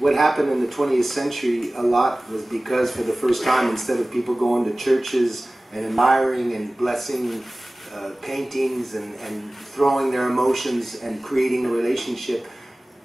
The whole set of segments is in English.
what happened in the 20th century a lot was because for the first time, instead of people going to churches and admiring and blessing uh, paintings and, and throwing their emotions and creating a relationship,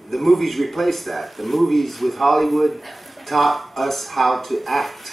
the movies replaced that. The movies with Hollywood taught us how to act.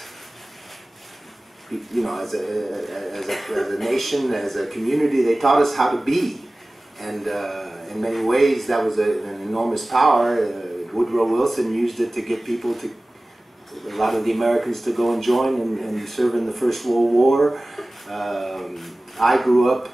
You know, as a, as a, as a nation, as a community, they taught us how to be. And uh, in many ways, that was a, an enormous power. Uh, Woodrow Wilson used it to get people to, a lot of the Americans to go and join and, and serve in the First World War. Um, I grew up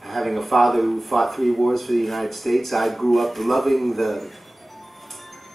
having a father who fought three wars for the United States. I grew up loving the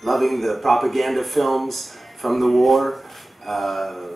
loving the propaganda films from the war. Uh,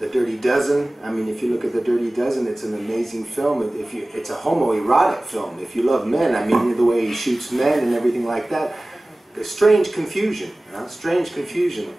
the Dirty Dozen. I mean, if you look at The Dirty Dozen, it's an amazing film. If you, it's a homoerotic film. If you love men, I mean, the way he shoots men and everything like that. A strange confusion. Strange confusion.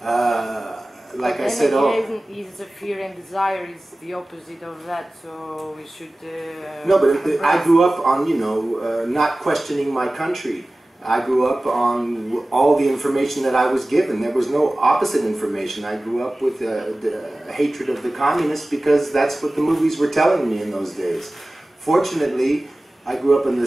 Uh, like I said, oh, is fear and desire is the opposite of that. So we should. Uh, no, but I grew up on you know uh, not questioning my country. I grew up on all the information that I was given. There was no opposite information. I grew up with uh, the hatred of the communists because that's what the movies were telling me in those days. Fortunately, I grew up in the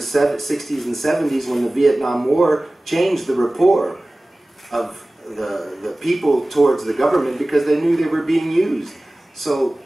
60s and 70s when the Vietnam War changed the rapport of the, the people towards the government because they knew they were being used. So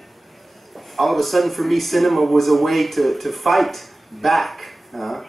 all of a sudden for me cinema was a way to, to fight back. Uh,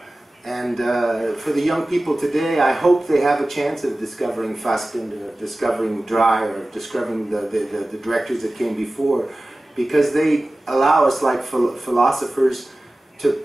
and uh, for the young people today, I hope they have a chance of discovering Fassbinder, or discovering Dreyer, discovering the, the, the, the, directors that came before, because they allow us, like philosophers, to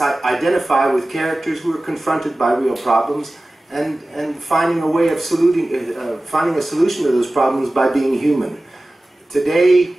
identify with characters who are confronted by real problems and, and finding a way of saluting, uh, finding a solution to those problems by being human. Today,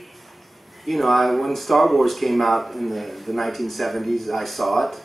you know, I, when Star Wars came out in the, the 1970s, I saw it,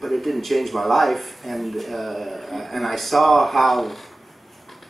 but it didn't change my life, and, uh, and I saw how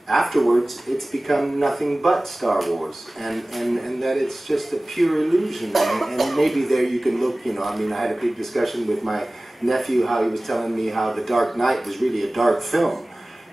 afterwards it's become nothing but Star Wars and, and, and that it's just a pure illusion. And, and, maybe there you can look you know I mean I had a big discussion with my nephew how he was telling me how The Dark Knight was really a dark film.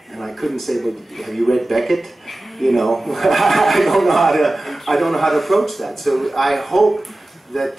And I couldn't say but have you read Beckett? You know? I don't know how to I don't know how to approach that. So I hope that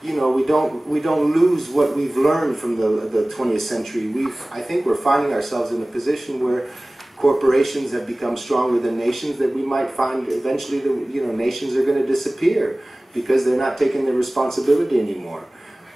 you know we don't we don't lose what we've learned from the the 20th century. We've I think we're finding ourselves in a position where corporations have become stronger than nations that we might find eventually the you know nations are going to disappear because they're not taking their responsibility anymore.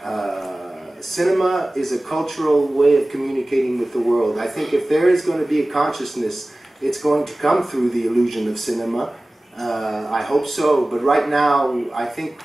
Uh, cinema is a cultural way of communicating with the world. I think if there is going to be a consciousness, it's going to come through the illusion of cinema. Uh, I hope so, but right now I think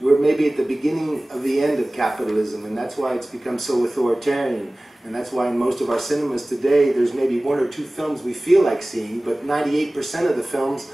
we're maybe at the beginning of the end of capitalism, and that's why it's become so authoritarian. And that's why in most of our cinemas today, there's maybe one or two films we feel like seeing, but 98% of the films,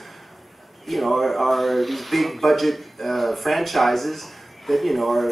you know, are, are these big budget uh, franchises that, you know, are,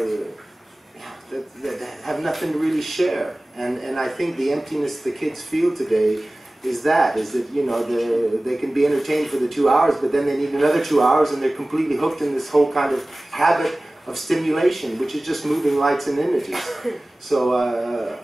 that, that have nothing to really share. And, and I think the emptiness the kids feel today is that, is that, you know, the, they can be entertained for the two hours, but then they need another two hours and they're completely hooked in this whole kind of habit of stimulation, which is just moving lights and images. So uh,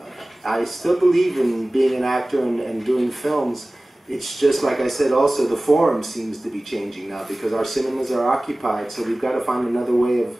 I still believe in being an actor and, and doing films. It's just like I said also, the forum seems to be changing now because our cinemas are occupied, so we've got to find another way of,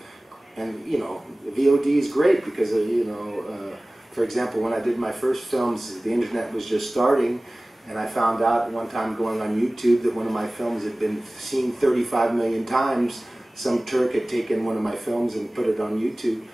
and you know, VOD is great because, uh, you know, uh, for example, when I did my first films, the internet was just starting, and I found out one time going on YouTube that one of my films had been seen 35 million times. Some Turk had taken one of my films and put it on YouTube.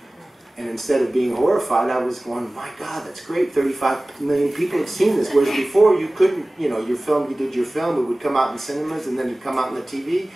And instead of being horrified, I was going, my God, that's great. 35 million people have seen this. Whereas before, you couldn't, you know, your film, you did your film, it would come out in cinemas and then it'd come out on the TV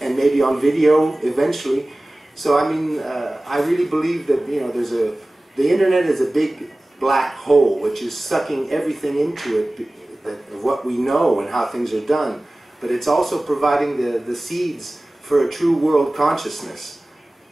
and maybe on video eventually. So, I mean, uh, I really believe that, you know, there's a, the internet is a big black hole which is sucking everything into it of what we know and how things are done. But it's also providing the, the seeds for a true world consciousness.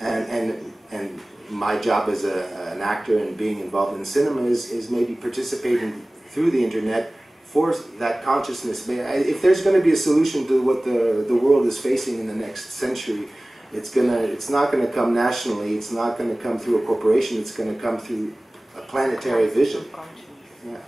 And, and, and my job as a, an actor and being involved in cinema is, is maybe participating through the internet for that consciousness. If there's going to be a solution to what the, the world is facing in the next century, it's gonna it's not going to come nationally. It's not going to come through a corporation. It's going to come through a planetary vision. Yeah.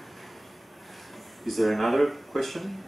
Is there another question?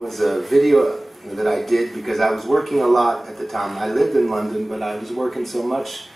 It was a video that I did because I was working a lot at the time. I lived in London, but I was working so much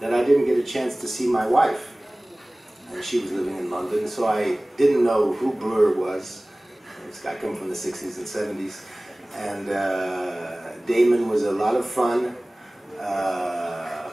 that I didn't get a chance to see my wife. And she was living in London, so I didn't know who Blur was. This guy come from the 60s and 70s. And uh, Damon was a lot of fun. Uh,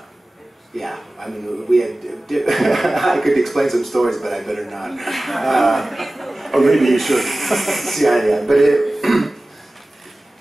yeah, I mean, we had. I could explain some stories, but I better not. Uh, Or maybe you should. yeah, yeah, but it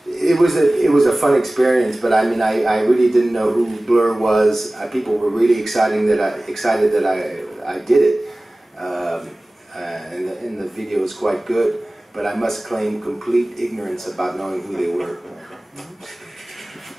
it was a it was a fun experience. But I mean, I, I really didn't know who Blur was. Uh, people were really exciting that I excited that I I did it, um, uh, and the, and the video was quite good. But I must claim complete ignorance about knowing who they were.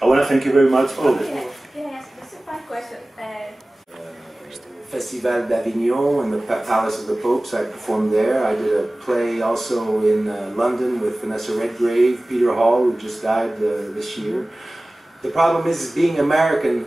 I want to thank you very much. Oh, Can can I ask just a fun question? Festival d'Avignon and the Palace of the Popes. I performed there. I did a play also in uh, London with Vanessa Redgrave, Peter Hall, who just died uh, this year. The problem is, is being American,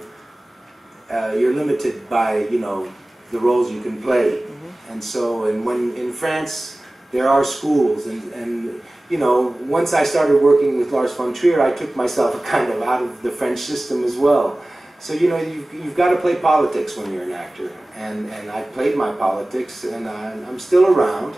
uh, you're limited by you know the roles you can play, and so and when in France there are schools and and you know once I started working with Lars von Trier, I took myself kind of out of the French system as well. So you know you've, you've got to play politics when you're an actor, and and I played my politics, and I'm, I'm still around.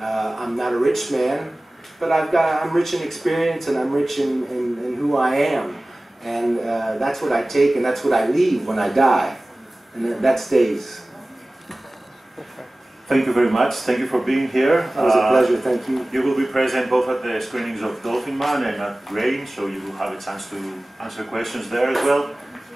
Uh, I'm not a rich man, but I've got I'm rich in experience, and I'm rich in, in, in who I am, and uh, that's what I take, and that's what I leave when I die, and that- that stays. thank you very much. Thank you for being here. It was a Uh, pleasure. Thank you. You will be present both at the screenings of Dolphin Man and at Grain, so you will have a chance to answer questions there as well.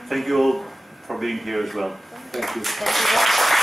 Thank you all for being here as well. Thank you. Thank you very much.